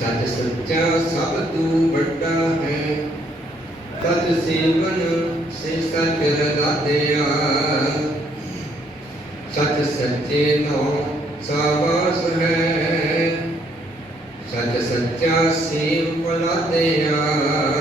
ਸਤ ਸੱਚਾ ਸਭ ਤੋਂ ਵੱਡਾ ਹੈ ਤਤ ਸੇਵਨ ਸੇ ਸਚ ਰਗਾਦਿਆ। ਸਚ ਸੱਚੇ ਨੋ ਸਾਵਾਸ ਹੈ, ਸਚ ਸੱਚਾ ਸੇਵ ਫਲਾਦਿਆ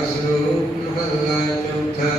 ਸਰੂਪ ਮਹੱਲਾ ਚੌਥਾ।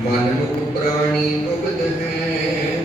ਮਨ ਮੁਖ ਪ੍ਰਾਣੀ ਮੁਗਧ ਹੈ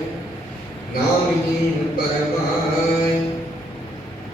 ਨਾਮਹੀਨ ਪਰਮਾਇ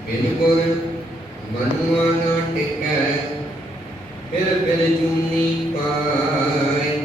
ਬਿਨ ਗੁਰ ਮਨੁਆ ਨਾ ਟਿਕੈ ਫਿਰ ਫਿਰ ਜੂਨੀ ਪਾਇ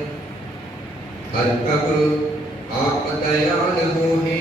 ਹਰ ਪ੍ਰਭ ਆਪ ਦਇਆਲ ਹੋਏ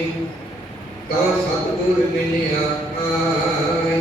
ਤਾ ਸਤਿਗੁਰ ਮਿਲਿਆ ਆਇ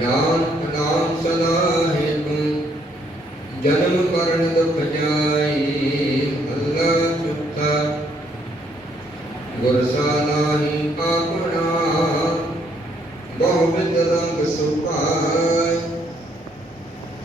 ਨਾਮ ਨਾਮ ਸਦਾ ਹੈ ਤੂੰ ਜਨਮ ਮਰਨ ਦੁਖ ਜਾਈ ਅੱਲਾ ਚੁੱਕਾ ਗੁਰ ਸਾਲਾਹੀ ਆਪਣਾ ਬਹੁ ਬਿਦ ਰੰਗ ਸੁਭਾਇ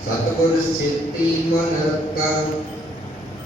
ਸਤਿਗੁਰ ਸਿੱਤੀ ਮਨ ਰਤਾ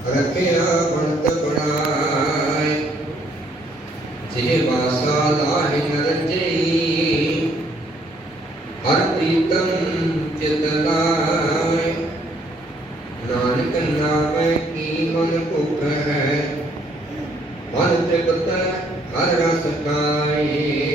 ਰਖਿਆ ਬਣਤ ਬਣਾਇ ਜੇ ਵਾਸਾ ਲਾਹਿ ਨਰਜਈ ਹਰ ਪ੍ਰੀਤਮ ਚਿਤ ਲਾਇ ਨਾਨਕ ਨਾਮੈ ਕੀ ਮਨ ਭੁਖ ਹੈ ਮਨ ਤ੍ਰਿਪਤ ਹਰ ਰਸ ਕਾਏ ਪੌੜੀ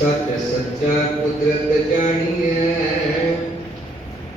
ਸੱਚ ਸੱਚਾ ਕੁਦਰਤ ਜਾਣੀਐ।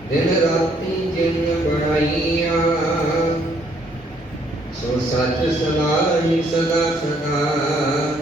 ਦਿਨ ਰਾਤੀ ਜਿਨ ਬਣਾਈਆ, ਸੋ ਸੱਚ ਸਲਾਹੀ ਸਦਾ ਸਦਾ।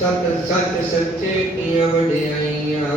ਸਤ ਸੱਚ ਸੱਚੇ ਕੀਆਂ ਵਡਿਆਈਆਂ।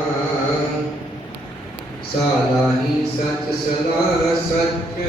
ਸਾਲਾਹੀ ਸੱਚ ਸਲਾਹ ਸੱਚ।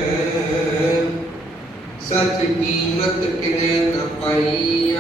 ਸੱਚ ਕੀਮਤ ਕਿਨੇ ਨ ਪਾਈਆ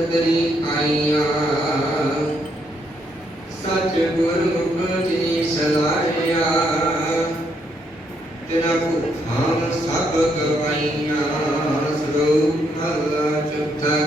ਹਾਜ਼ਰ ਨਦਰੀ ਆਈਆ। ਸੱਚ ਗੁਰਮੁਖ ਜੀ ਸਲਾਹਿਆ ਤੇਰਾ ਭੁਖਾਂ ਸਭ ਗਵਾਈਆਂ। ਸਰੂਪ ਮਹਲਾ ਚੁੱਥਾ,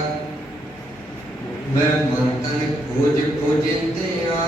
ਮੈਂ ਮਨ ਤਨ ਖੋਜ ਖੋਜਿੰਦਿਆ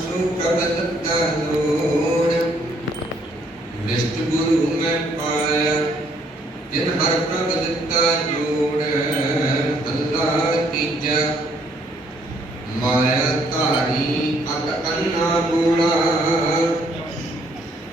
ਸੋ ਕਬਲ ਲੋੜ। ਨਿਸ਼ਟ ਗੁਰੂ ਮੈਂ ਪਾਇਆ ਜਿਨ ਹਰ ਪ੍ਰਭ ਦਿੱਤਾ ਜੋੜ ਅੱਲਾ ਤੀਜਾ ਮਾਇਆ ਧਾਰੀ ਅਤ ਅੰਨਾ ਮੂਲਾ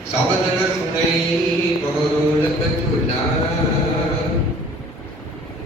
ਸਬਦ ਨ ਸੁਣਈ ਬਹੁਰੋਲਕ ਝੂਲਾ।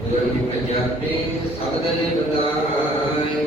ਗੁਰੂ ਪੰਜਾਬੀ ਸਬਦ ਨੇ ਬਦਾਏ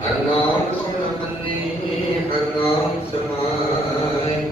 ਹਰ ਨਾਮ ਸੁਣ ਮੰਨੇ, ਹਰ ਨਾਮ ਸਮਾਏ।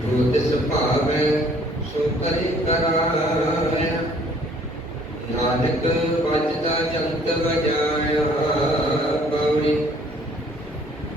ਜੋ ਤਿਸ ਭਾਵੈ, ਸੋ ਕਰੇ ਕਰਾਇਆ ਨਾਨਕ ਵੱਜਦਾ ਜੰਤ ਵਜਾਇਆ ਪੌੜੀ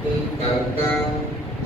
ਤੂੰ ਕਰਤਾ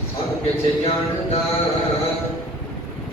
ਸਭ ਕਿਛ ਜਾਣਦਾ,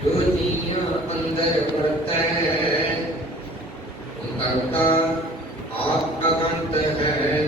ਜੋ ਜੀਆਂ ਅੰਦਰ ਵਰਤੈ। ਤੂੰ ਕਰਤਾ ਆਪ ਅਗੰਤ ਹੈ,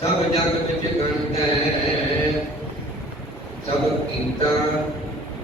ਸਭ ਜਗ ਵਿੱਚ ਗੰਤ ਹੈ। ਸਭ ਕੀਤਾ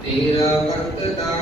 ਤੇਰਾ ਵਰਤਦਾ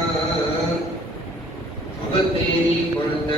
ਸਭ ਤੇਰੀ ਬਣਦਾ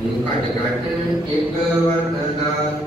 ਇਹ ਘਟ ਘਟ ਇੱਕ ਵਰਤਦਾ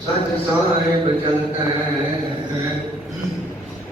ਸੱਚ ਸਾਹਿਬ ਚਲਦਾ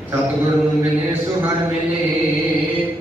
ਸਤਿਗੁਰੂ ਮਿਲੇ ਸੋ ਹਰ ਮਿਲੇ,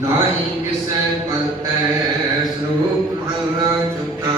ਨਾਹੀ ਕਿਸੈ ਪਲਤੈ ਸਰੂਪ ਮਹਲਾ ਚੁਕਾ।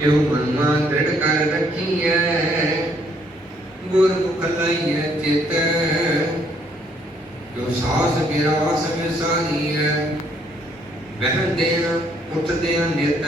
ਇਹੋ ਮਨਮਾ ਦ੍ਰਿੜ ਕਰ ਰੱਖੀਐ, ਗੁਰਮੁਖ ਲਈਐ ਚਿਤ। ਜੋ ਸਾਸ ਗਿਰਾਸ ਵਿਸਾਰੀਐ ਰਹਿੰਦੇ ਉਠਦੇ ਨਿਤ